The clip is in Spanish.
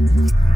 Mm-hmm.